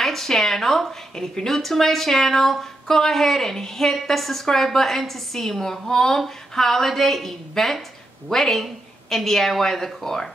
my channel. And if you're new to my channel go ahead and hit the subscribe button to see more home holiday event wedding and DIY decor.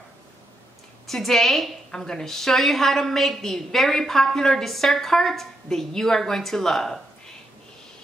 Today I'm to show you how to make the very popular dessert cart that you are going to love.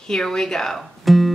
Here we go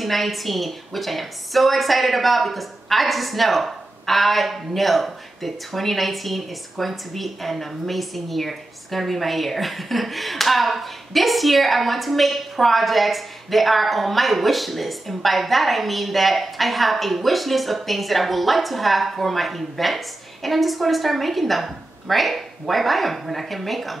2019 which I am so excited about because I just know, I know that 2019 is going to be an amazing year. It's to be my year. um, this year I want to make projects that are on my wish list and by that I mean that I have a wish list of things that I would like to have for my events and I'm just going to start making them right? Why buy them when I can make them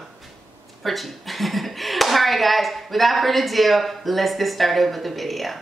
for cheap? All right, guys, without further ado, let's get started with the video.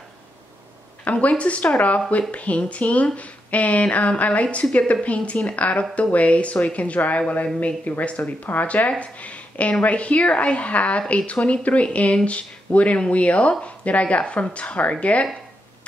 I'm going to start off with painting and um, I like to get the painting out of the way so it can dry while I make the rest of the project. And right here I have a 23 inch wooden wheel that I got from Target.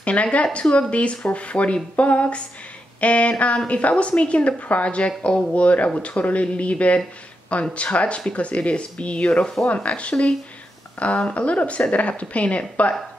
And I got two of these for 40 bucks and um, if I was making the project all wood, I would totally leave it untouched because it is beautiful. I'm actually um, a little upset that I have to paint it, but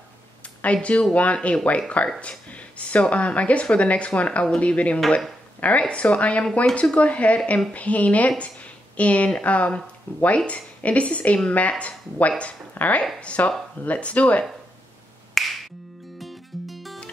I do want a white cart. So um, I guess for the next one, I will leave it in wood. All right, so I am going to go ahead and paint it in um, white. And this is a matte white. All right, so let's do it.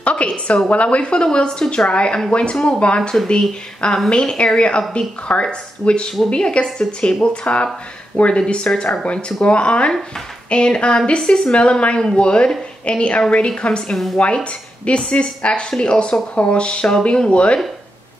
Okay, so while I wait for the wheels to dry, I'm going to move on to the uh, main area of the carts, which will be, I guess, the tabletop where the desserts are going to go on. And um, this is melamine wood, and it already comes in white. This is actually also called shelving wood.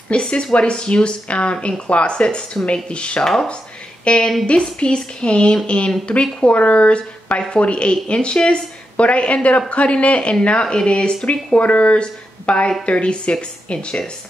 This is what is used um, in closets to make the shelves. And this piece came in 3 quarters by 48 inches but I ended up cutting it and now it is 3 quarters by 36 inches.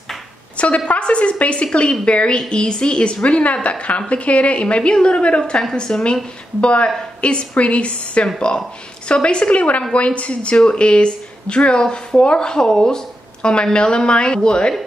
So the process is basically very easy. It's really not that complicated. It might be a little bit of time consuming, but it's pretty simple. So basically what I'm going to do is drill four holes on my melamine wood.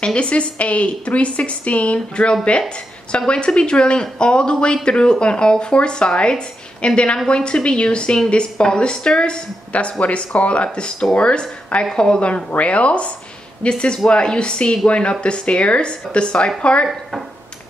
And this is a 316 drill bit. So I'm going to be drilling all the way through on all four sides and then I'm going to be using these balusters. That's what it's called at the stores. I call them rails. This is what you see going up the stairs, the side part.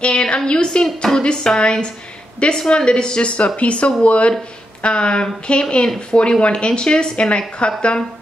And I'm using two designs. This one that is just a piece of wood um, came in 41 inches and I cut them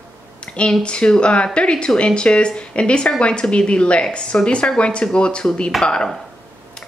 into uh, 32 inches and these are going to be the legs so these are going to go to the bottom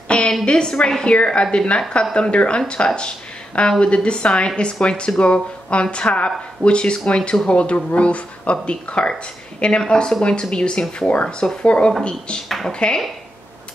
and this right here I did not cut them they're untouched uh, with the design is going to go on top which is going to hold the roof of the cart. And I'm also going to be using four so four of each okay?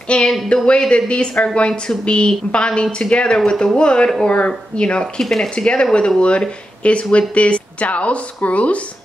And the way that these are going to be bonding together with the wood or you know keeping it together with the wood is with this dowel screws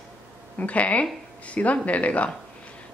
okay? See them there they go.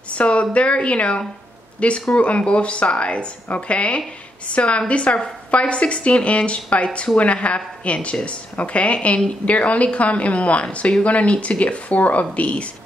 So they're you know they screw on both sides okay so um, these are 5 16 inch by two and a half inches okay? And they only come in one so you're gonna need to get four of these.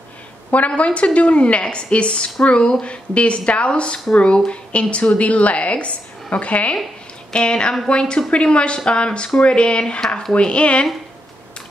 What I'm going to do next is screw this dowel screw into the legs okay? And I'm going to pretty much um, screw it in halfway in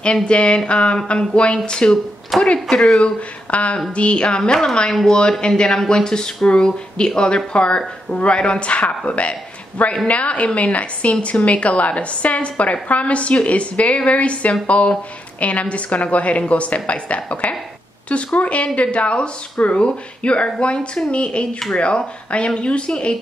and then um, I'm going to put it through um, the uh, melamine wood and then I'm going to screw the other part right on top of it Right now, it may not seem to make a lot of sense, but I promise you it's very, very simple. And I'm just gonna go ahead and go step by step, okay? To screw in the dowel screw, you are going to need a drill. I am using a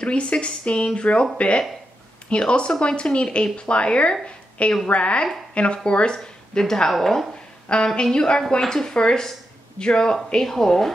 316 drill bit. You're also going to need a plier, a rag, and of course, the dowel. Um, and you are going to first drill a hole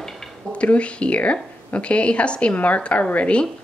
through here. Okay, it has a mark already.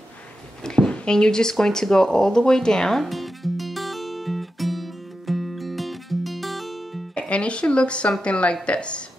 And you're just going to go all the way down. And it should look something like this.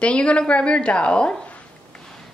Then you're gonna grab your dowel.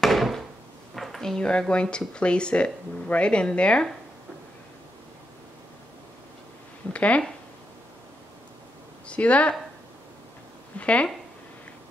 And you are going to place it right in there. Okay? See that? Okay?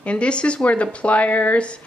And this is where the pliers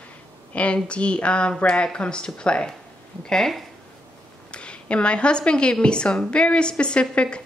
and the um, rag comes to play. Okay and my husband gave me some very specific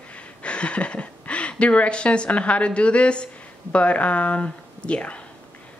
directions on how to do this but um, yeah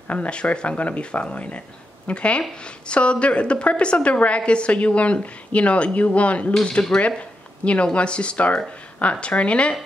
I'm not sure if I'm gonna be following it okay? So the the purpose of the rack is so you won't you know you won't lose the grip you know once you start uh, turning it.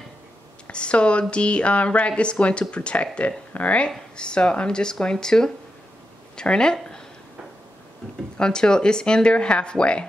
So the um, rack is going to protect it all right? So I'm just going to turn it until it's in there halfway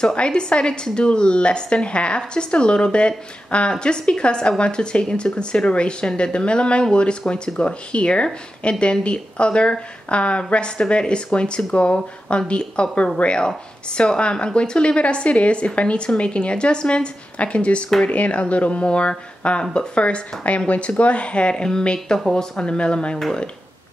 So I decided to do less than half, just a little bit, uh, just because I want to take into consideration that the melamine wood is going to go here and then the other uh, rest of it is going to go on the upper rail. So um, I'm going to leave it as it is. If I need to make any adjustments, I can just screw it in a little more. Um, but first, I am going to go ahead and make the holes on the melamine wood.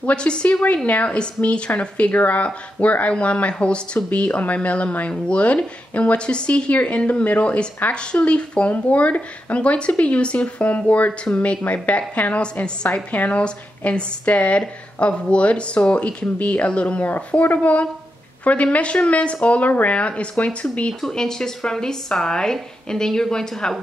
What you see right now is me trying to figure out where I want my holes to be on my melamine wood. And what you see here in the middle is actually foam board. I'm going to be using foam board to make my back panels and side panels instead of wood so it can be a little more affordable. For the measurements all around, it's going to be two inches from the side and then you're going to have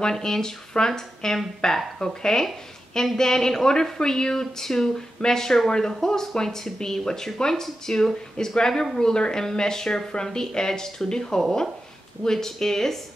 one inch front and back, okay? And then in order for you to measure where the hole is going to be, what you're going to do is grab your ruler and measure from the edge to the hole, which is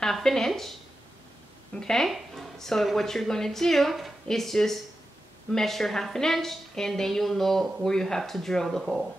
half an inch. Okay, so what you're going to do is just measure half an inch and then you'll know where you have to drill the hole.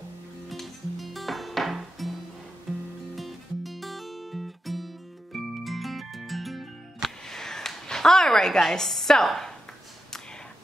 All right guys so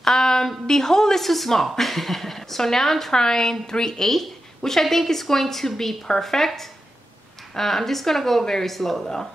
um, the hole is too small. So now I'm trying 3 8 which I think is going to be perfect. Uh, I'm just gonna go very slow though.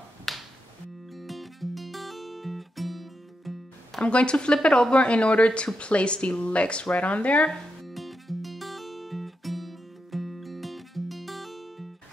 I'm going to flip it over in order to place the legs right on there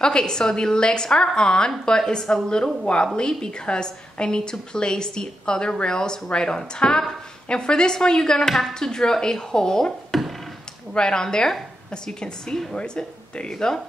Okay, so the legs are on, but it's a little wobbly because I need to place the other rails right on top. And for this one, you're gonna have to drill a hole right on there, as you can see. Where is it? There you go.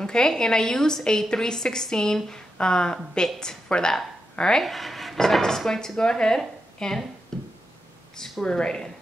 Okay, and I use a 316 uh, bit for that, all right? So I'm just going to go ahead and screw it right in.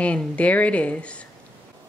And there it is.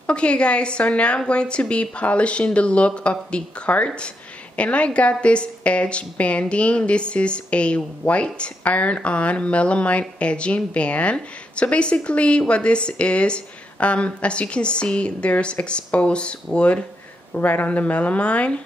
Okay guys, so now I'm going to be polishing the look of the cart. And I got this edge banding. This is a white iron-on melamine edging band. So basically what this is, um, as you can see, there's exposed wood right on the melamine.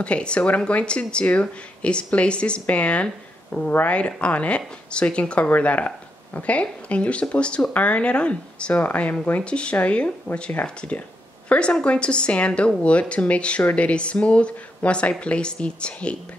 Okay, so what I'm going to do is place this band right on it so it can cover that up okay? And you're supposed to iron it on. So I am going to show you what you have to do. First, I'm going to sand the wood to make sure that it's smooth once I place the tape.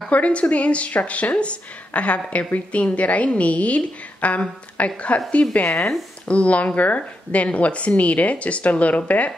According to the instructions, I have everything that I need. Um, I cut the band longer than what's needed, just a little bit.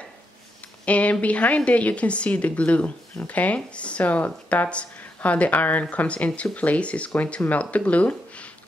And behind it, you can see the glue, okay? So that's how the iron comes into place. It's going to melt the glue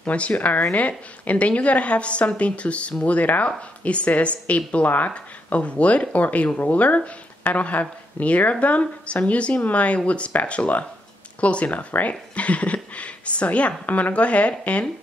once you iron it. And then you gotta have something to smooth it out. It says a block of wood or a roller. I don't have neither of them, so I'm using my wood spatula. Close enough, right? so yeah, I'm gonna go ahead and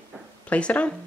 place it on.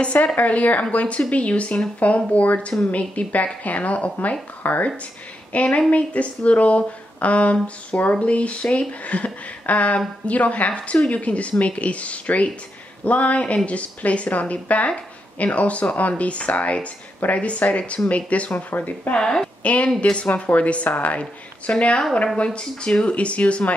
I said earlier, I'm going to be using foam board to make the back panel of my cart. And I made this little um, swirly shape. um, you don't have to, you can just make a straight line and just place it on the back and also on the sides. But I decided to make this one for the back and this one for the side. So now what I'm going to do is use my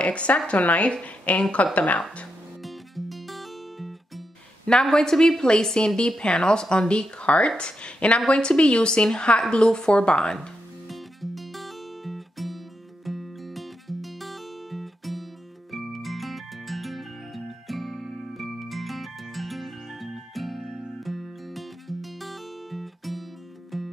X-Acto knife and cut them out. Now I'm going to be placing the panels on the cart and I'm going to be using hot glue for bond.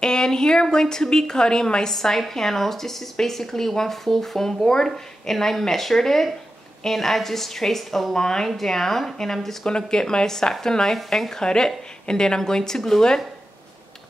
And here I'm going to be cutting my side panels. This is basically one full foam board and I measured it and I just traced a line down and I'm just gonna get my X-Acto knife and cut it and then I'm going to glue it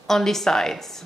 on the sides.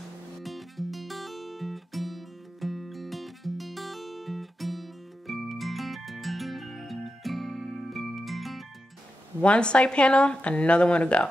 One side panel, another one to go.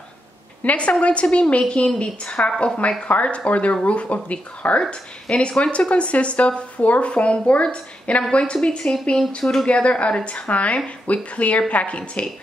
Next, I'm going to be making the top of my cart or the roof of the cart. And it's going to consist of four foam boards. And I'm going to be taping two together at a time with clear packing tape.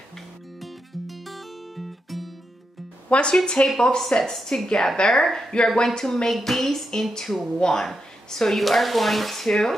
Once you tape both sets together, you are going to make these into one. So you are going to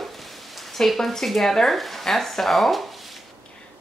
tape them together as so.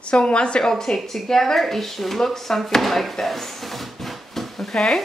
So once they're all taped together, it should look something like this okay?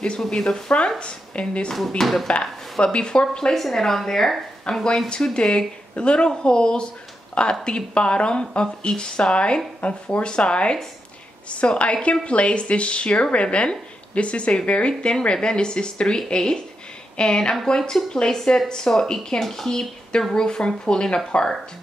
This will be the front and this will be the back. But before placing it on there I'm going to dig little holes at the bottom of each side on four sides. So I can place this sheer ribbon. This is a very thin ribbon. This is 3 8 and I'm going to place it so it can keep the roof from pulling apart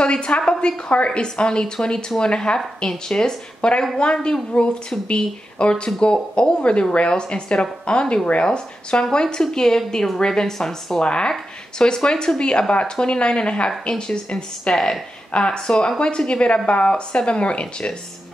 So the top of the cart is only 22 and a half inches, but I want the roof to be or to go over the rails instead of on the rails. So I'm going to give the ribbon some slack. So it's going to be about 29 and a half inches instead. Uh, so I'm going to give it about seven more inches.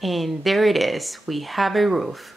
And there it is, we have a roof.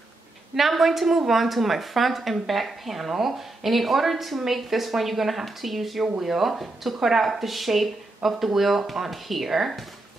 Now I'm going to move on to my front and back panel. And in order to make this one, you're gonna have to use your wheel to cut out the shape of the wheel on here.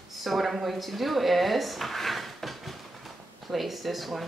So what I'm going to do is place this one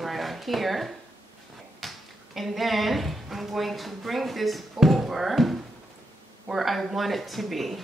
right on here. And then I'm going to bring this over where I want it to be.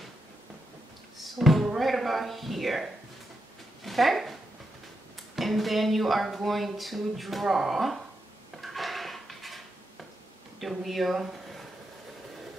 So right about here, okay? And then you are going to draw the wheel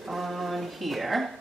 on here.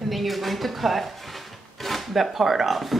And then you're going to cut that part off.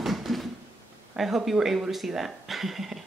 I hope you were able to see that.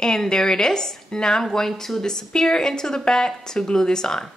And there it is. Now I'm going to disappear into the back to glue this on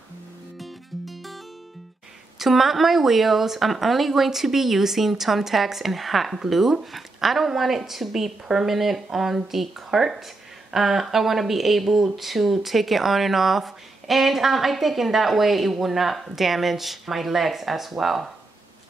to mount my wheels, I'm only going to be using thumbtacks and hot glue. I don't want it to be permanent on the cart. Uh, I want to be able to take it on and off. And um, I think in that way it will not damage my legs as well.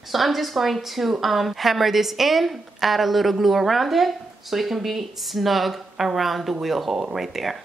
So I'm just going to um, hammer this in, add a little glue around it so it can be snug around the wheel hole right there.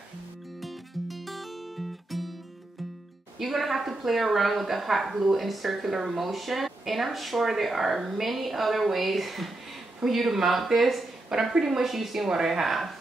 Play around with the hot glue in circular motion. And I'm sure there are many other ways for you to mount this, but I'm pretty much using what I have.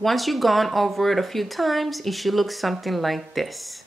Once you've gone over it a few times, it should look something like this.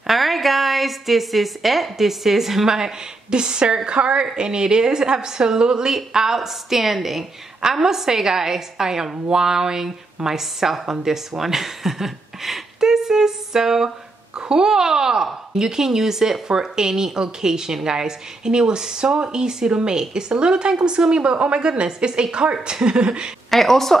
All right, guys, this is it. This is my dessert cart, and it is absolutely outstanding. I must say, guys, I am wowing myself on this one. this is so cool. You can use it for any occasion guys. And it was so easy to make. It's a little time consuming but oh my goodness it's a cart. I also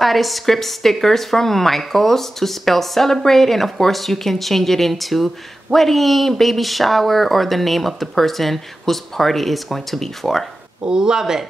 added script stickers from Michaels to spell celebrate. And of course you can change it into wedding, baby shower, or the name of the person whose party is going to be for. Love it.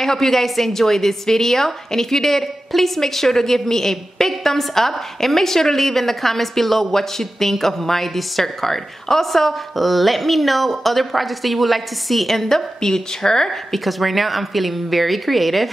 I hope you guys enjoyed this video and if you did, please make sure to give me a big thumbs up and make sure to leave in the comments below what you think of my dessert card. Also, let me know other projects that you would like to see in the future because right now I'm feeling very creative.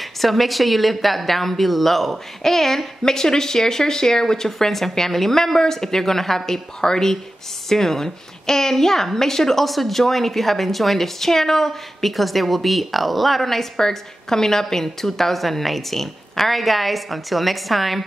so make sure you leave that down below and make sure to share, share, share with your friends and family members if they're gonna have a party soon. And yeah, make sure to also join if you haven't joined this channel because there will be a lot of nice perks coming up in 2019. All right, guys, until next time,